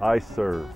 I serve.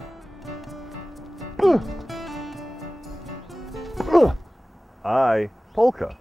I polka.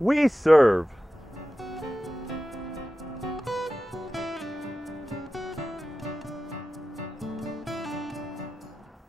We serve.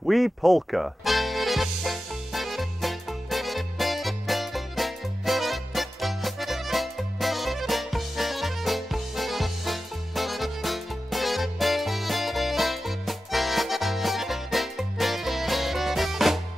We polka.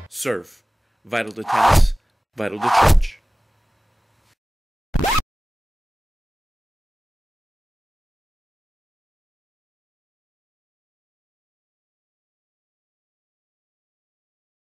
Serve. Vital to tennis, vital to church.